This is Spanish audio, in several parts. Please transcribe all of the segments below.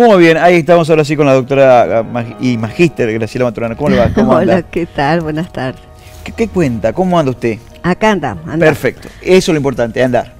Muy bien, ahí estamos ahora sí con la doctora ah, y magíster Graciela Maturana. ¿Cómo le va? ¿Cómo anda? Hola, ¿qué tal? Buenas tardes. ¿Qué, cuenta? ¿Cómo anda usted? Acá andamos. Perfecto, eso es lo importante, andar.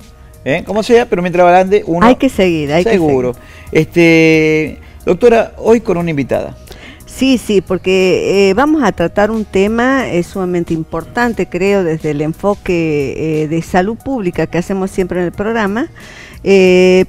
¿Eh? Como sea, pero mientras va grande, uno... Hay que seguir, hay seguro. que seguir. Este, doctora, hoy con una invitada. Sí, sí, porque eh, vamos a tratar un tema eh, sumamente importante, creo, desde el enfoque eh, de salud pública que hacemos siempre en el programa,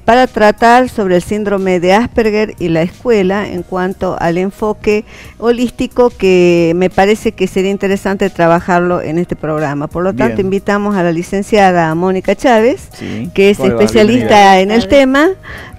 para tratar sobre el síndrome de Asperger y la escuela en cuanto al enfoque holístico que me parece que sería interesante trabajarlo en este programa. Por lo tanto, invitamos a la licenciada Mónica Chávez, que es especialista en el tema,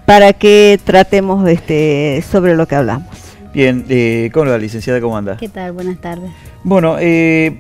para que tratemos este, sobre lo que hablamos. Bien, eh, ¿cómo la licenciada? ¿Cómo anda? ¿Qué tal? Buenas tardes. Bueno, eh,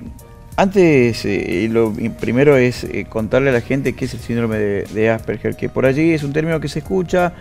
antes, eh, lo primero es eh, contarle a la gente qué es el síndrome de, Asperger, que por allí es un término que se escucha,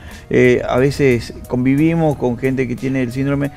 a veces convivimos con gente que tiene el síndrome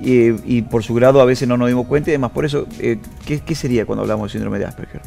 y, por su grado a veces no nos dimos cuenta y además por eso, ¿qué, ¿qué, sería cuando hablamos del síndrome de Asperger?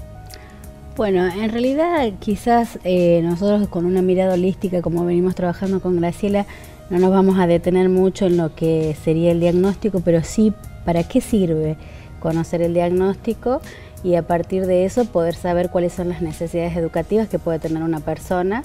Bueno, en realidad quizás nosotros con una mirada holística, como venimos trabajando con Graciela, no nos vamos a detener mucho en lo que sería el diagnóstico, pero sí para qué sirve conocer el diagnóstico y a partir de eso poder saber cuáles son las necesidades educativas que puede tener una persona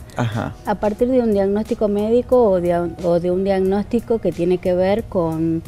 a partir de un diagnóstico médico o de, o de, un diagnóstico que tiene que ver con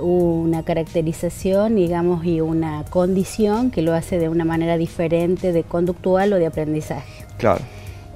una caracterización, digamos, y una condición que lo hace de una manera diferente de conductual o de aprendizaje. Claro.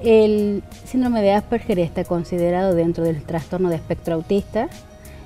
El síndrome de Asperger está considerado dentro del trastorno de espectro autista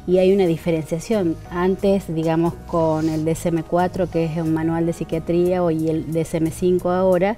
y hay una diferenciación. Antes, digamos, con el DSM-4, que es un manual de psiquiatría, y el DSM-5 ahora,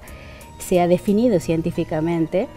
se ha definido científicamente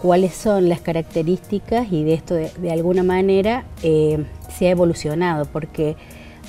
cuáles son las características y de esto de, alguna manera eh, se ha evolucionado, porque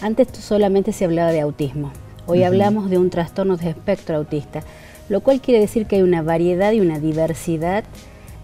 antes solamente se hablaba de autismo, hoy hablamos de un trastorno de espectro autista lo cual quiere decir que hay una variedad y una diversidad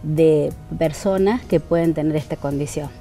de personas que pueden tener esta condición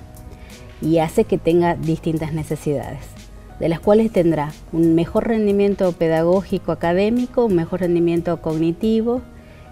y hace que tenga distintas necesidades, de las cuales tendrá un mejor rendimiento pedagógico académico, un mejor rendimiento cognitivo,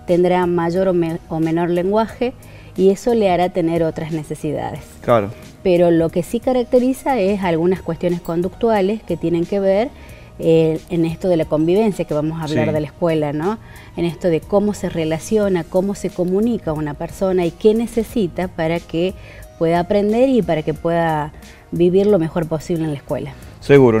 tendrá mayor o, menor lenguaje y eso le hará tener otras necesidades. Claro. Pero lo que sí caracteriza es algunas cuestiones conductuales que tienen que ver eh, en esto de la convivencia que vamos a hablar de la escuela, ¿no? En esto de cómo se relaciona, cómo se comunica una persona y qué necesita para que pueda aprender y para que pueda vivir lo mejor posible en la escuela. Seguro,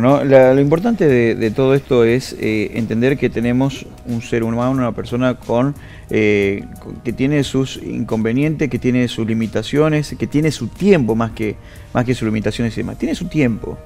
¿no? lo importante de, todo esto es eh, entender que tenemos un ser humano, una persona con, eh, que tiene sus inconvenientes, que tiene sus limitaciones, que tiene su tiempo más que, más que sus limitaciones y demás. Tiene su tiempo.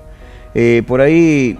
por ahí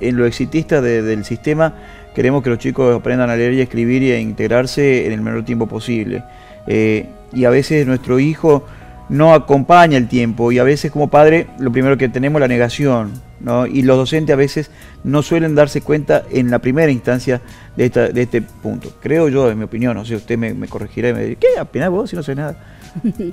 en lo exitista del sistema queremos que los chicos aprendan a leer y escribir y a integrarse en el menor tiempo posible. Eh, y a veces nuestro hijo no acompaña el tiempo y a veces como padre lo primero que tenemos es la negación. ¿no? Y los docentes a veces no suelen darse cuenta en la primera instancia de, de este punto. Creo yo, en mi opinión, no sé, usted me, corregirá y me dirá, ¿qué? Apenas vos si no sé nada.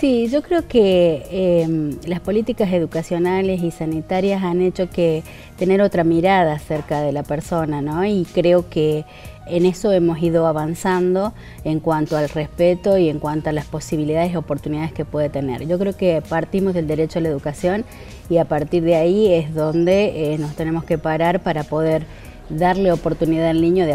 Sí, yo creo que em, las políticas educacionales y sanitarias han hecho que tener otra mirada acerca de la persona, ¿no? Y creo que en eso hemos ido avanzando en cuanto al respeto y en cuanto a las posibilidades y oportunidades que puede tener. Yo creo que partimos del derecho a la educación y a partir de ahí es donde eh, nos tenemos que parar para poder darle oportunidad al niño de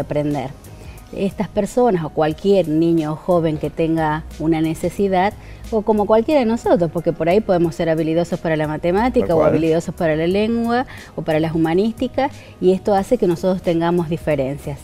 aprender estas personas o cualquier niño o joven que tenga una necesidad, o como cualquiera de nosotros, porque por ahí podemos ser habilidosos para la matemática o habilidosos para la lengua o para las humanísticas, y esto hace que nosotros tengamos diferencias.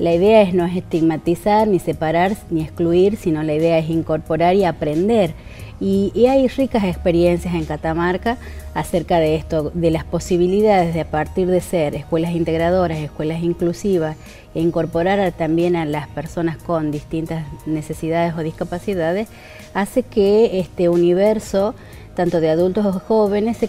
La idea es no estigmatizar, ni separar, ni excluir, sino la idea es incorporar y aprender. Y, hay ricas experiencias en Catamarca acerca de esto, de las posibilidades de a partir de ser escuelas integradoras, escuelas inclusivas e incorporar también a las personas con distintas necesidades o discapacidades, hace que este universo, tanto de adultos o jóvenes, se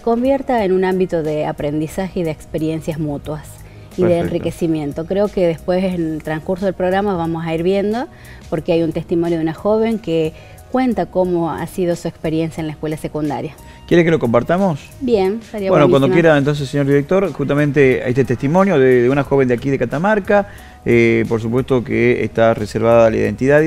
convierta en un ámbito de aprendizaje y de experiencias mutuas y de enriquecimiento. Creo que después en el transcurso del programa vamos a ir viendo, porque hay un testimonio de una joven que cuenta cómo ha sido su experiencia en la escuela secundaria. ¿Quiere que lo compartamos? Bien, estaría Bueno, cuando quiera entonces, señor director, justamente este testimonio de, una joven de aquí de Catamarca, eh, por supuesto que está reservada la identidad y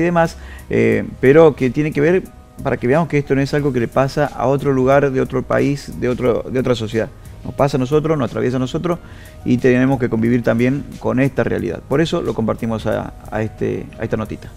demás, eh, pero que tiene que ver para que veamos que esto no es algo que le pasa a otro lugar, de otro país, de, otro, de otra sociedad. Nos pasa a nosotros, nos atraviesa a nosotros y tenemos que convivir también con esta realidad. Por eso lo compartimos a, este, a esta notita.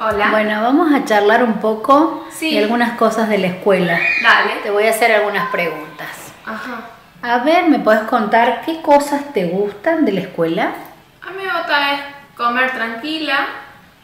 Hola. Bueno, vamos a charlar un poco de algunas cosas de la escuela. Dale. Te voy a hacer algunas preguntas. Ajá. A ver, ¿me puedes contar qué cosas te gustan de la escuela? A mí me gusta comer tranquila,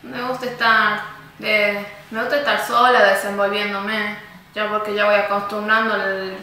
me gusta estar de, me gusta estar sola, desenvolviéndome, ya porque ya voy acostumbrando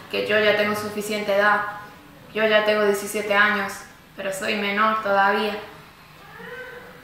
que yo ya tengo suficiente edad. Yo ya tengo 17 años, pero soy menor todavía.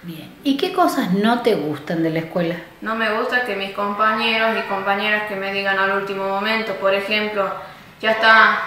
Bien. ¿Y qué cosas no te gustan de la escuela? No me gusta que mis compañeros y compañeras que me digan al último momento, por ejemplo, ya está,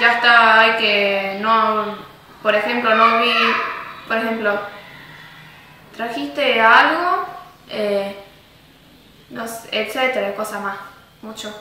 ya está, hay que, no, por ejemplo, no vi, por ejemplo, trajiste algo, eh, no etcétera, cosas más, mucho.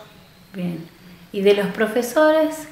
Bien. ¿Y de los profesores?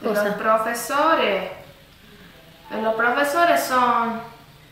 ¿Qué de los profesores, los profesores son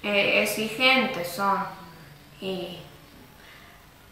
eh, exigentes son. Y,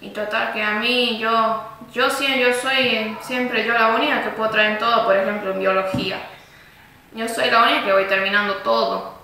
y total que a mí, yo, yo, yo soy siempre yo la única que puedo traer en todo, por ejemplo en biología. Yo soy la única que voy terminando todo.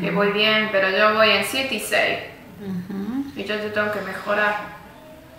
Que voy bien, pero yo voy en 7 y 6. Y yo te tengo que mejorar.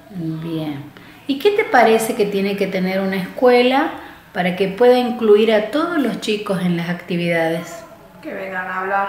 Bien. ¿Y qué te parece que tiene que tener una escuela para que pueda incluir a todos los chicos en las actividades? Que vengan a hablar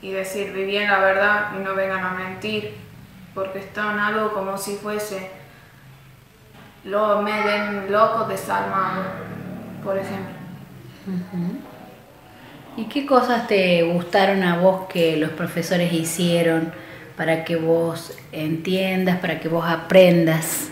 y decir, bien la verdad y no vengan a mentir, porque están algo como si fuese, lo, me den loco desalmado, por ejemplo. ¿Y qué cosas te gustaron a vos que los profesores hicieron para que vos entiendas, para que vos aprendas?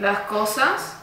Las cosas.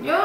yo,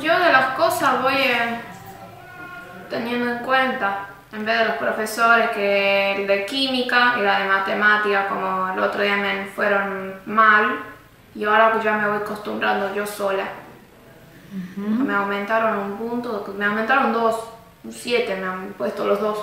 yo de las cosas voy a teniendo en cuenta, en vez de los profesores que el de química y la de matemática, como el otro día me fueron mal, y ahora que ya me voy acostumbrando yo sola. Me aumentaron un punto, me aumentaron dos, un siete me han puesto los dos.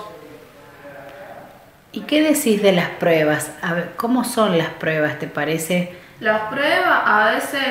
¿Y qué decís de las pruebas? A ver, ¿cómo son las pruebas, te parece? Las pruebas a veces,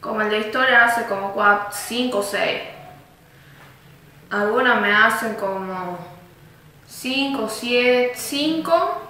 como el de historia, hace como cuatro, cinco o seis algunas me hacen como 5, 7, 5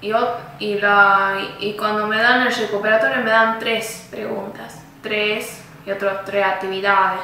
y, y, la, y cuando me dan el recuperatorio me dan tres preguntas, tres y otras tres actividades.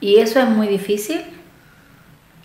¿Y eso es muy difícil?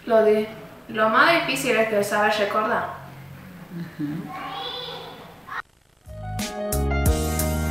Lo, de, lo más difícil es que saber recordar.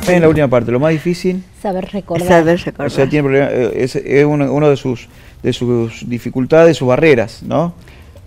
En la última parte, lo más difícil. Saber recordar. Saber recordar. O sea, tiene eh, es, es uno, de, sus, de sus dificultades, sus barreras, ¿no?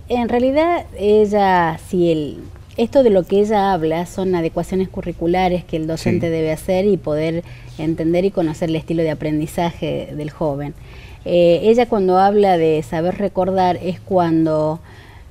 En realidad, ella, si el, esto de lo que ella habla son adecuaciones curriculares que el docente debe hacer y poder entender y conocer el estilo de aprendizaje del joven. Eh, ella cuando habla de saber recordar es cuando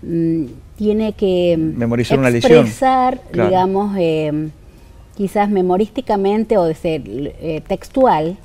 mm, tiene que memorizar una lección, digamos, eh, quizás memorísticamente o de ser eh, textual,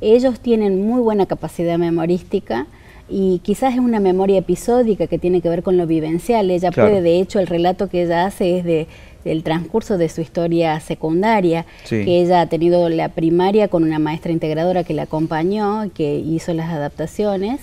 ellos tienen muy buena capacidad memorística y quizás es una memoria episódica que tiene que ver con lo vivencial. Ella puede, de hecho, el relato que ella hace es de, del transcurso de su historia secundaria, que ella ha tenido la primaria con una maestra integradora que la acompañó, que hizo las adaptaciones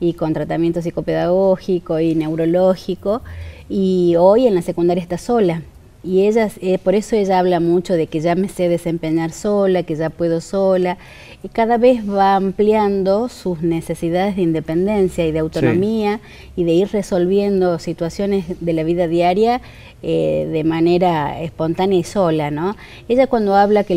y con tratamiento psicopedagógico y neurológico, y hoy en la secundaria está sola y ella, eh, por eso ella habla mucho de que ya me sé desempeñar sola, que ya puedo sola, y cada vez va ampliando sus necesidades de independencia y de autonomía y de ir resolviendo situaciones de la vida diaria eh, de manera espontánea y sola, ¿no? Ella cuando habla que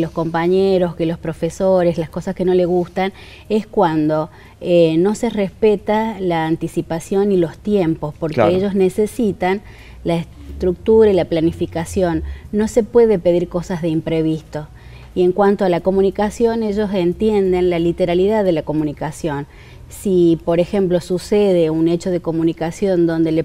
los compañeros, que los profesores, las cosas que no le gustan, es cuando eh, no se respeta la anticipación y los tiempos, porque ellos necesitan la estructura y la planificación. No se puede pedir cosas de imprevisto. Y en cuanto a la comunicación, ellos entienden la literalidad de la comunicación. Si, por ejemplo, sucede un hecho de comunicación donde le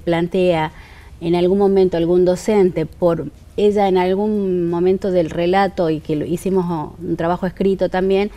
plantea en algún momento algún docente, por ella en algún momento del relato y que lo hicimos un trabajo escrito también,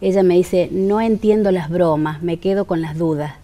ella me dice, no entiendo las bromas, me quedo con las dudas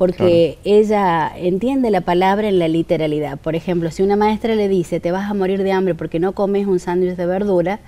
porque ella entiende la palabra en la literalidad. Por ejemplo, si una maestra le dice, te vas a morir de hambre porque no comes un sándwich de verdura,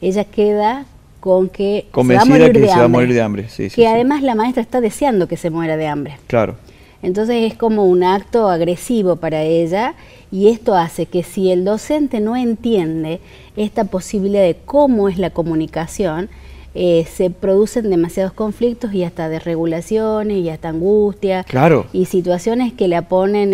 ella queda con que se va a morir, de, hambre, de hambre. que además la maestra está deseando que se muera de hambre. Claro. Entonces es como un acto agresivo para ella y esto hace que si el docente no entiende esta posibilidad de cómo es la comunicación, eh, se producen demasiados conflictos y hasta desregulaciones y hasta angustia claro. y situaciones que la ponen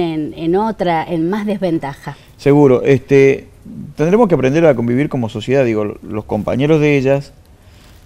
en, otra, en más desventaja. Seguro, este, tendremos que aprender a convivir como sociedad, digo, los compañeros de ellas,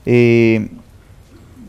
eh,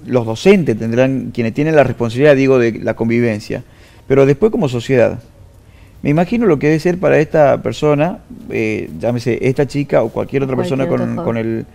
los docentes tendrán, quienes tienen la responsabilidad, digo, de la convivencia, pero después como sociedad. Me imagino lo que debe ser para esta persona, eh, llámese esta chica o cualquier otra persona con, con, el,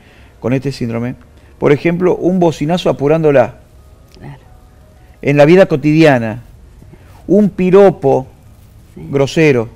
con este síndrome, por ejemplo, un bocinazo apurándola. En la vida cotidiana. Un piropo grosero.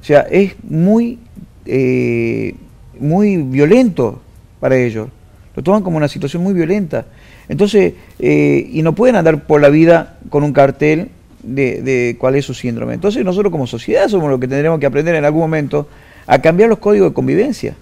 O sea, es muy, eh, muy violento para ellos. Lo toman como una situación muy violenta. Entonces, eh, y no pueden andar por la vida con un cartel de, cuál es su síndrome. Entonces nosotros como sociedad somos los que tendremos que aprender en algún momento a cambiar los códigos de convivencia.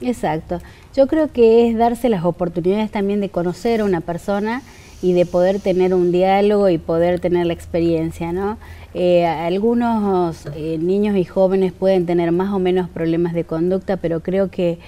Exacto. Yo creo que es darse las oportunidades también de conocer a una persona y de poder tener un diálogo y poder tener la experiencia, ¿no? Eh, algunos eh, niños y jóvenes pueden tener más o menos problemas de conducta, pero creo que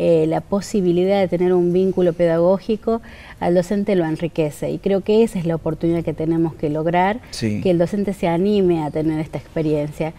eh, la posibilidad de tener un vínculo pedagógico al docente lo enriquece y creo que esa es la oportunidad que tenemos que lograr, que el docente se anime a tener esta experiencia.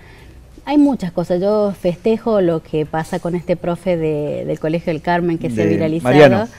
Hay muchas cosas. Yo festejo lo que pasa con este profe del Colegio del Carmen que se ha viralizado.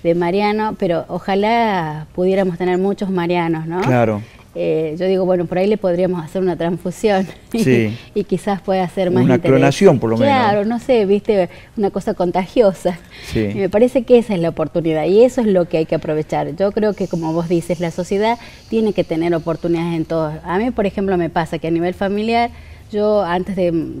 De Mariano, pero ojalá pudiéramos tener muchos Marianos, ¿no? Claro. Eh, yo digo, bueno, por ahí le podríamos hacer una transfusión y, quizás pueda ser más Una clonación, por lo menos. Claro, no sé, viste, una cosa contagiosa. Sí. me parece que esa es la oportunidad y eso es lo que hay que aprovechar. Yo creo que, como vos dices, la sociedad tiene que tener oportunidades en todo. A mí, por ejemplo, me pasa que a nivel familiar yo antes de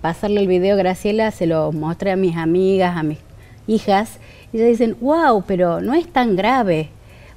pasarle el video, Graciela, se lo mostré a mis amigas, a mis hijas, y ellas dicen, wow, pero no es tan grave.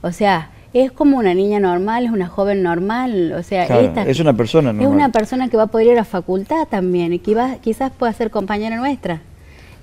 O sea, es como una niña normal, es una joven normal, o sea, es una persona normal. Es una persona que va a poder ir a facultad también y que va, quizás pueda ser compañera nuestra.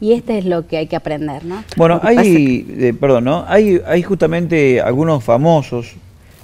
Y este es lo que hay que aprender, ¿no? Bueno, hay, eh, perdón, ¿no? Hay, hay justamente algunos famosos,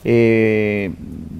eh,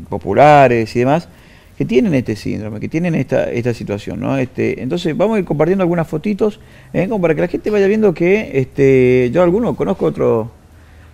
populares y demás, que tienen este síndrome, que tienen esta, esta situación, ¿no? Este, entonces vamos a ir compartiendo algunas fotitos, ¿eh? como para que la gente vaya viendo que este, yo alguno conozco otro.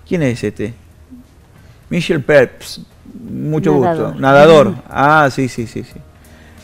¿Quién es este? Michel Peps, mucho gusto. Nadador. Ah, sí, sí, sí, sí.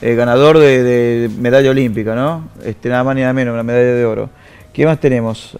Eh, ganador de, medalla olímpica, ¿no? Este, nada más ni nada menos, una medalla de oro. ¿Qué más tenemos?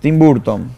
Tim Burton.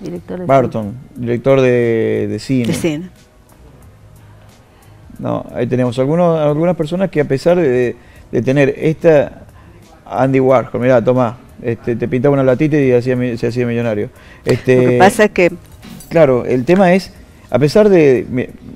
Director de Barton, director de, de cine. De cine. No, ahí tenemos algunos, algunas personas que a pesar de, tener esta Andy Warhol, mira, toma, este, te pintaba una latita y hacía, se hacía millonario. Este, Lo que pasa es que... Claro, el tema es, a pesar de,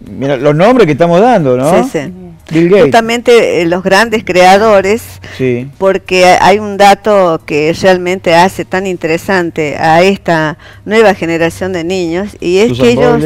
mira, los nombres que estamos dando, ¿no? Sí, sí. Bill Gates. Justamente eh, los grandes creadores, sí. porque hay un dato que realmente hace tan interesante a esta nueva generación de niños y es que ellos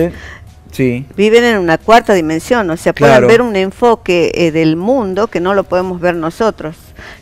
viven en una cuarta dimensión, o sea, pueden ver un enfoque eh, del mundo que no lo podemos ver nosotros,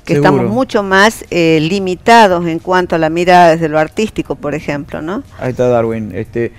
que estamos mucho más eh, limitados en cuanto a la mirada desde lo artístico, por ejemplo, ¿no? Ahí está Darwin, este,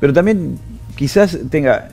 pero también quizás tenga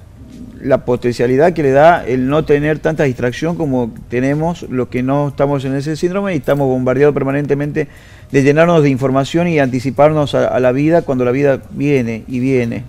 la potencialidad que le da el no tener tanta distracción como tenemos los que no estamos en ese síndrome y estamos bombardeados permanentemente de llenarnos de información y anticiparnos a la vida cuando la vida viene y viene.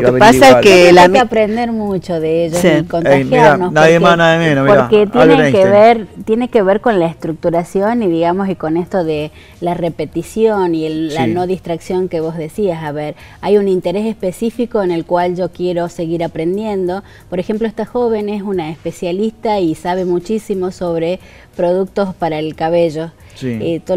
Lo que pasa es que la... hay que aprender mucho de ellos y contagiarnos. nadie más, nadie menos. Porque tiene que, ver, tiene que ver con la estructuración y digamos y con esto de la repetición y la no distracción que vos decías. A ver, hay un interés específico en el cual yo quiero seguir aprendiendo. Por ejemplo, esta joven es una especialista y sabe muchísimo sobre productos para el cabello. Eh, todo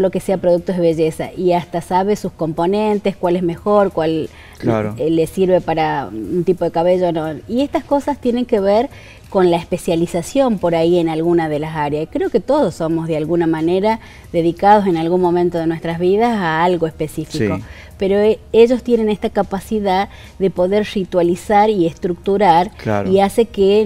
lo que sea productos de belleza y hasta sabe sus componentes, cuál es mejor, cuál eh, le sirve para un tipo de cabello. No. Y estas cosas tienen que ver con la especialización por ahí en alguna de las áreas. Creo que todos somos de alguna manera dedicados en algún momento de nuestras vidas a algo específico. Pero e- ellos tienen esta capacidad de poder ritualizar y estructurar Claro. y hace que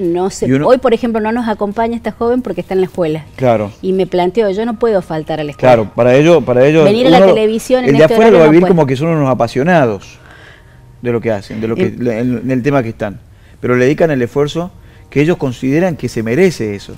no se... Uno- Hoy, por ejemplo, no nos acompaña esta joven porque está en la escuela. Claro. Y me planteo, yo no puedo faltar a la escuela. Claro, para ellos, para ellos Venir a la televisión en el de este afuera lo va a vivir como que son unos apasionados de lo que hacen, de lo que en, en el tema que están, pero le dedican el esfuerzo que ellos consideran que se merece eso.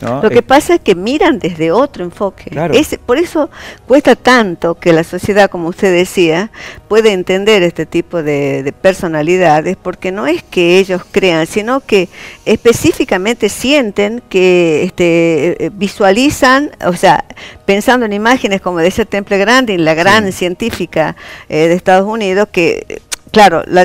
¿No? Lo que pasa es que miran desde otro enfoque. Claro. Ese- por eso cuesta tanto que la sociedad, como usted decía, puede entender este tipo de, de personalidades, porque no es que ellos crean, sino que específicamente sienten que este, eh, visualizan, o sea, pensando en imágenes como decía Temple Grandin, la gran Sí. científica eh, de Estados Unidos, que Claro, la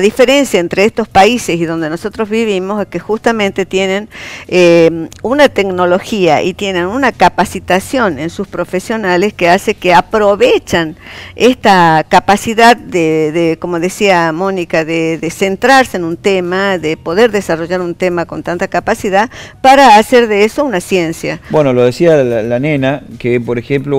diferencia entre estos países y donde nosotros vivimos es que justamente tienen eh, una tecnología y tienen una capacitación en sus profesionales que hace que aprovechan esta capacidad de, de, como decía Mónica, de, centrarse en un tema, de poder desarrollar un tema con tanta capacidad para hacer de eso una ciencia. Bueno, lo decía la, la nena, que por ejemplo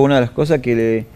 una de las cosas que le,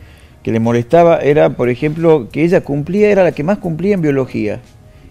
que le molestaba era, por ejemplo, que ella cumplía, era la que más cumplía en biología.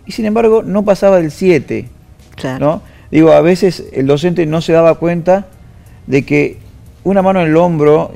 Y sin embargo no pasaba del 7. Claro. ¿no? Digo, a veces el docente no se daba cuenta de que una mano en el hombro,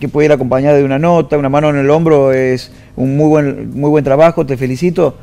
que puede ir acompañada de una nota, una mano en el hombro es un muy buen, muy buen trabajo, te felicito,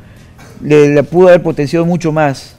le, le pudo haber potenciado mucho más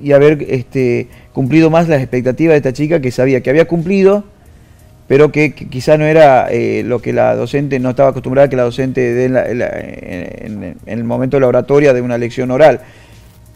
y haber este, cumplido más las expectativas de esta chica que sabía que había cumplido, pero que, que quizá no era eh, lo que la docente no estaba acostumbrada a que la docente dé en, la- en el momento de la oratoria de una lección oral.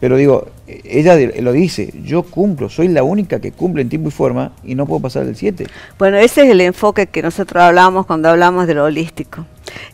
Pero digo, ella de- lo dice, yo cumplo, soy la única que cumple en tiempo y forma y no puedo pasar del 7. Bueno, ese es el enfoque que nosotros hablamos cuando hablamos de lo holístico.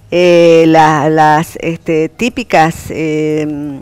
Eh, la- las este, típicas eh,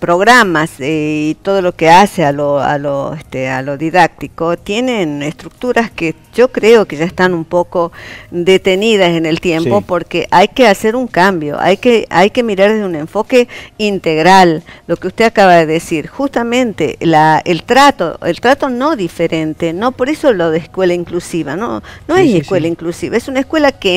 programas eh, y todo lo que hace a lo, a, lo, este, a lo didáctico tienen estructuras que yo creo que ya están un poco detenidas en el tiempo Sí. porque hay que hacer un cambio, hay que, hay que mirar desde un enfoque integral, lo que usted acaba de decir, justamente la, el trato, el trato no diferente, no por eso lo de escuela inclusiva, no, no Sí, es sí, escuela inclusiva, es una escuela que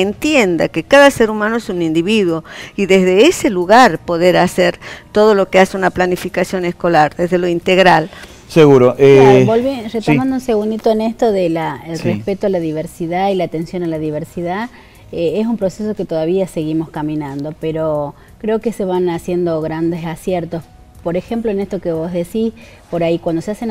entienda que cada ser humano es un individuo y desde ese lugar poder hacer todo lo que hace una planificación escolar, desde lo integral. Seguro. Claro, eh, sí. retomando un segundito en esto de la, el Sí. respeto a la diversidad y la atención a la diversidad, eh, es un proceso que todavía seguimos caminando, pero creo que se van haciendo grandes aciertos. Por ejemplo, en esto que vos decís, por ahí cuando se hacen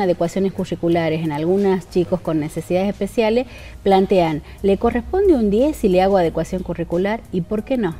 adecuaciones curriculares en algunos chicos con necesidades especiales, plantean, ¿le corresponde un 10 si le hago adecuación curricular? ¿Y por qué no?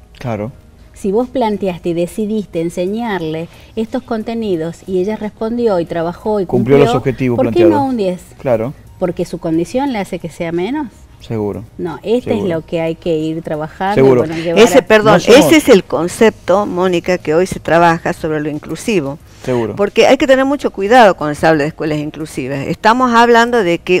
Claro. Si vos planteaste y decidiste enseñarle estos contenidos y ella respondió y trabajó y Cumplió cumplió, los objetivos ¿por qué planteados. no un 10? Claro, ¿Porque su condición le hace que sea menos? seguro. No, este Seguro. es lo que hay que ir trabajando. Seguro. bueno, Ese, a- perdón, no somos- ese es el concepto, Mónica, que hoy se trabaja sobre lo inclusivo. Seguro. Porque hay que tener mucho cuidado cuando se habla de escuelas inclusivas. Estamos hablando de que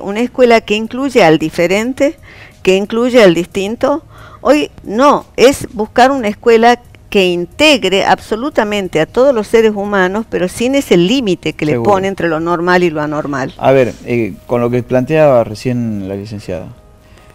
una escuela que incluye al diferente, que incluye al distinto, hoy no, es buscar una escuela que integre absolutamente a todos los seres humanos, pero sin ese límite que le pone entre lo normal y lo anormal. A ver, eh, con lo que planteaba recién la licenciada,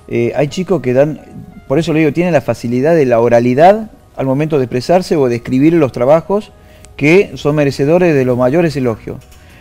eh, hay chicos que dan, por eso le digo, tienen la facilidad de la oralidad al momento de expresarse o de escribir los trabajos que son merecedores de los mayores elogios.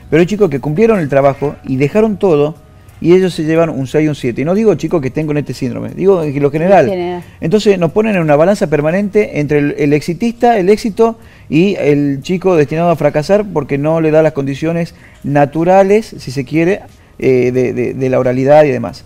Pero hay chicos que cumplieron el trabajo y dejaron todo y ellos se llevan un 6 y un 7. Y no digo chicos que estén con este síndrome, digo en lo general. En general. Entonces nos ponen en una balanza permanente entre el, el exitista, el éxito y el chico destinado a fracasar porque no le da las condiciones naturales, si se quiere, eh, de, de- de la oralidad y demás.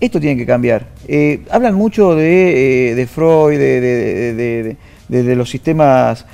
Esto tiene que cambiar. Eh, hablan mucho de, eh, de Freud, de, de- de- de- de- de los sistemas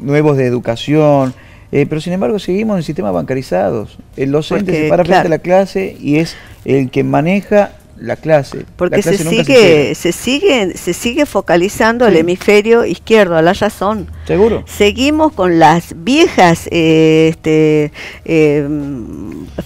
nuevos de educación, eh, pero sin embargo seguimos en sistemas bancarizados. El docente Porque, se para frente claro. a la clase y es el que maneja la clase. Porque La se nunca sigue, entera. se sigue, se sigue focalizando el Sí. hemisferio izquierdo a la razón. Seguro. Seguimos con las viejas eh, este, eh,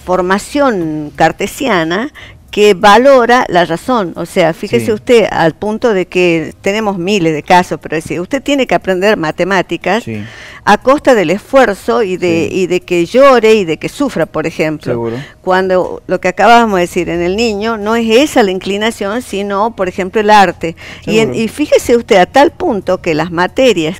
formación cartesiana que valora la razón. O sea, fíjese Sí. usted al punto de que tenemos miles de casos, pero si usted tiene que aprender matemáticas, Sí. A costa del esfuerzo y de, y de que llore y de que sufra, por ejemplo. Seguro. Cuando lo que acabábamos de decir en el niño no es esa la inclinación, sino, por ejemplo, el arte. Y, en- y fíjese usted a tal punto que las materias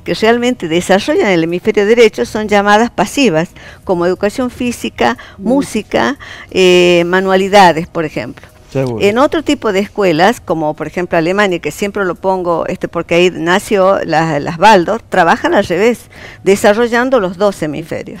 que realmente desarrollan el hemisferio derecho son llamadas pasivas, como educación física, música, eh, manualidades, por ejemplo. Seguro. En otro tipo de escuelas, como por ejemplo Alemania, que siempre lo pongo este, porque ahí nació la- las Waldorf, trabajan al revés, desarrollando los dos hemisferios,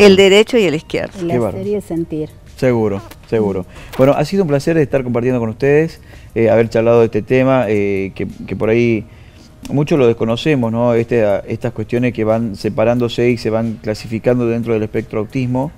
el derecho y el izquierdo. El Qué hacer y el sentir. Seguro, seguro. Bueno, ha sido un placer estar compartiendo con ustedes, eh, haber charlado de este tema, eh, que, que por ahí muchos lo desconocemos, ¿no? Este, a- estas cuestiones que van separándose y se van clasificando dentro del espectro autismo,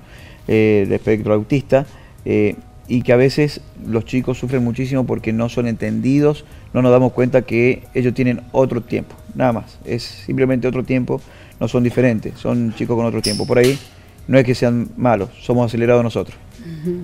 eh, del espectro autista, eh, y que a veces los chicos sufren muchísimo porque no son entendidos, no nos damos cuenta que ellos tienen otro tiempo, nada más, es simplemente otro tiempo, no son diferentes, son chicos con otro tiempo. Por ahí no es que sean malos, somos acelerados nosotros.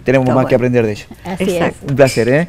Tenemos Está más que aprender de ellos. Así Exacto. es. Un placer, ¿eh?